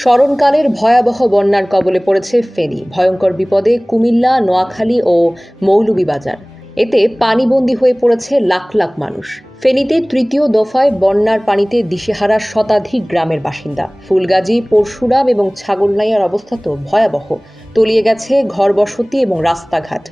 স্মরণকালের ভয়াবহ বন্যার কবলে পড়েছে ফেনী। ভয়ঙ্কর বিপদে কুমিল্লা, নোয়াখালী ও মৌলভীবাজার এতে পানিবন্দী হয়ে পড়েছে লাখ লাখ মানুষ। ফেনীতে তৃতীয় দফায় বন্যার পানিতে দিশেহারা শতাধিক গ্রামের বাসিন্দা। ফুলগাজী, পরশুরাম এবং ছাগলনাইয়ার অবস্থা তো ভয়াবহ। তলিয়ে গেছে ঘরবসতি এবং রাস্তাঘাট।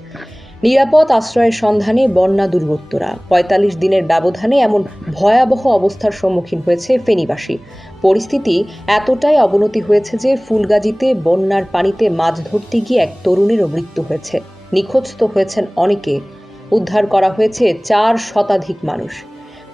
নিরাপদ আশ্রয়ের সন্ধানে বন্যা দুর্গতরা পঁয়তাল্লিশ দিনের ব্যবধানে এমন ভয়াবহ অবস্থার সম্মুখীন হয়েছে ফেনীবাসী। পরিস্থিতি এতটাই অবনতি হয়েছে যে ফুলগাজীতে বন্যার পানিতে মাছ ধরতে গিয়ে এক তরুণেরও মৃত্যু হয়েছে। নিখোঁজ তো হয়েছেন অনেকে। উদ্ধার করা হয়েছে চার শতাধিক মানুষ।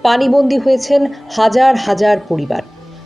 পানিবন্দী হয়েছেন হাজার হাজার পরিবার।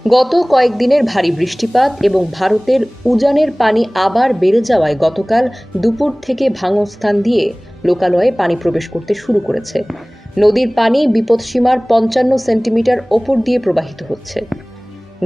গত কয়েকদিনের ভারী বৃষ্টিপাত এবং ভারতের উজানের পানি আবার বেড়ে যাওয়ায় গতকাল দুপুর থেকে ভাঙস্থান দিয়ে লোকালয়ে পানি প্রবেশ করতে শুরু করেছে। নদীর পানি বিপদসীমার পঞ্চান্ন সেন্টিমিটার ওপর দিয়ে প্রবাহিত হচ্ছে।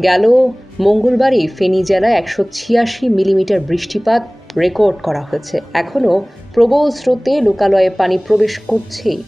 গেল মঙ্গলবারই ফেনী জেলায় একশো ছিয়াশি মিলিমিটার বৃষ্টিপাত রেকর্ড করা হয়েছে। এখনও প্রবল স্রোতে লোকালয়ে পানি প্রবেশ করছেই।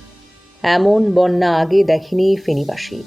এমন বন্যা আগে দেখেনি ফেনীবাসী।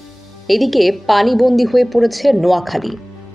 এদিকে পানিবন্দী হয়ে পড়েছে নোয়াখালী।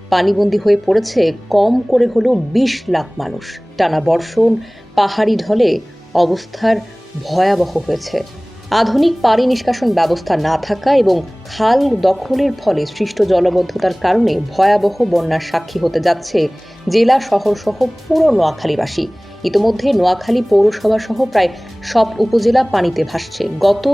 পানিবন্দী হয়ে পড়েছে কম করে হলেও বিশ লাখ মানুষ। টানা বর্ষণ, পাহাড়ি ঢলে অবস্থার ভয়াবহ হয়েছে। আধুনিক পানি নিষ্কাশন ব্যবস্থা না থাকা এবং খাল দখলের ফলে সৃষ্ট জলবদ্ধতার কারণে ভয়াবহ বন্যার সাক্ষী হতে যাচ্ছে জেলা শহর সহ পুরো নোয়াখালীবাসী। ইতোমধ্যে নোয়াখালী পৌরসভা সহ প্রায় সব উপজেলা পানিতে ভাসছে। গত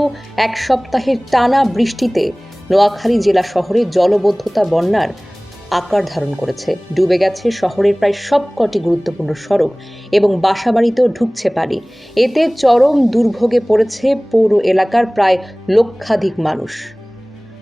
এক সপ্তাহের টানা বৃষ্টিতে নোয়াখালী জেলা শহরে জলবদ্ধতা বন্যার আকার ধারণ করেছে। ডুবে গেছে শহরের প্রায় সবকটি গুরুত্বপূর্ণ সড়ক এবং বাসাবাড়িতেও ঢুকছে পানি। এতে চরম দুর্ভোগে পড়েছে পৌর এলাকার প্রায় লক্ষাধিক মানুষ।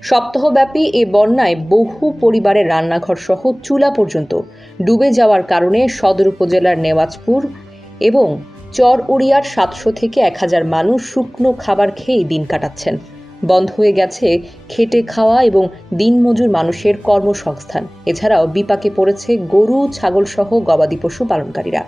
সপ্তাহব্যাপী এ বন্যায় বহু পরিবারের রান্নাঘর সহ চুলা পর্যন্ত ডুবে যাওয়ার কারণে সদর উপজেলার নেওয়াজপুর এবং চর উড়িয়ার সাতশো থেকে এক হাজার মানুষ শুকনো খাবার খেয়েই দিন কাটাচ্ছেন। বন্ধ হয়ে গেছে খেটে খাওয়া এবং দিনমজুর মানুষের কর্মসংস্থান। এছাড়াও বিপাকে পড়েছে গরু, ছাগল সহ গবাদি পশু পালনকারীরা।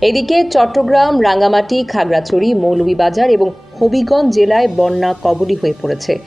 এদিকে চট্টগ্রাম, রাঙ্গামাটি, খাগড়াছড়ি, মৌলভীবাজার এবং হবিগঞ্জ জেলায় বন্যা কবলী হয়ে পড়েছে।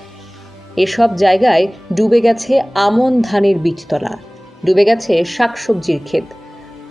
এসব জায়গায় ডুবে গেছে আমন ধানের বীজতলা। ডুবে গেছে শাকসবজির ক্ষেত।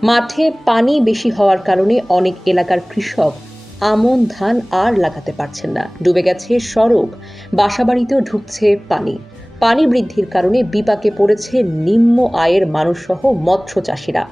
মাঠে পানি বেশি হওয়ার কারণে অনেক এলাকার কৃষক আমন ধান আর লাগাতে পারছেন না। ডুবে গেছে সড়ক, বাসাবাড়িতেও ঢুকছে পানি। পানি বৃদ্ধির কারণে বিপাকে পড়েছে নিম্ন আয়ের মানুষসহ মৎস্য চাষিরা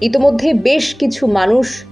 ইতোমধ্যে বেশ কিছু মানুষ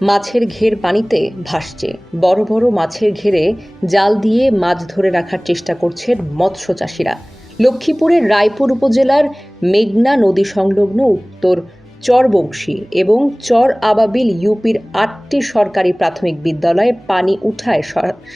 মাছের ঘের পানিতে ভাসছে। বড় বড় মাছের ঘেরে জাল দিয়ে মাছ ধরে রাখার চেষ্টা করছেন মৎস্য চাষিরা লক্ষ্মীপুরের রায়পুর উপজেলার মেঘনা নদী সংলগ্ন উত্তর চরবংশী এবং চর আবাবিল ইউপির আটটি সরকারি প্রাথমিক বিদ্যালয়ে পানি উঠায়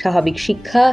স্বাভাবিক শিক্ষা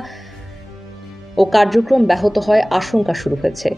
ও কার্যক্রম ব্যাহত হয় আশঙ্কা শুরু হয়েছে।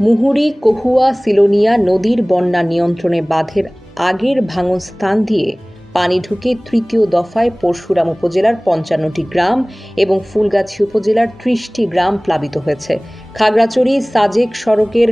মুহুরি, কহুয়া, সিলোনিয়া নদীর বন্যা নিয়ন্ত্রণে বাঁধের আগের ভাঙন স্থান দিয়ে পানি ঢুকে তৃতীয় দফায় পরশুরাম উপজেলার পঞ্চান্নটি গ্রাম এবং ফুলগাছি উপজেলার ত্রিশটি গ্রাম প্লাবিত হয়েছে। খাগড়াছড়ি, সাজেক সড়কের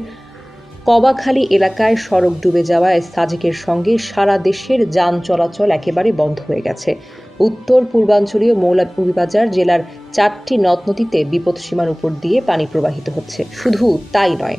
কবাখালী এলাকায় সড়ক ডুবে যাওয়ায় সাজেকের সঙ্গে সারা দেশের যান চলাচল একেবারে বন্ধ হয়ে গেছে। উত্তর পূর্বাঞ্চলীয় মৌলভীবাজার জেলার চারটি নদ নদীতে বিপদসীমার উপর দিয়ে পানি প্রবাহিত হচ্ছে। শুধু তাই নয়,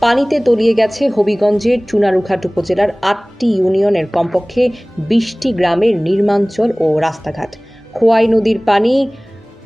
পানিতে তলিয়ে গেছে হবিগঞ্জের চুনারুঘাট উপজেলার আটটি ইউনিয়নের কমপক্ষে বিশটি গ্রামের নির্মাঞ্চল ও রাস্তাঘাট। খোয়াই নদীর পানি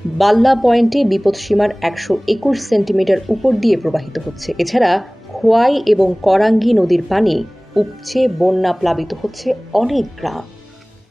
বাল্লা পয়েন্টে বিপদসীমার একশো একুশ সেন্টিমিটার উপর দিয়ে প্রবাহিত হচ্ছে। এছাড়া খোয়াই এবং করাঙ্গি নদীর পানি উপচে বন্যা প্লাবিত হচ্ছে অনেক গ্রাম।